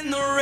in the rain.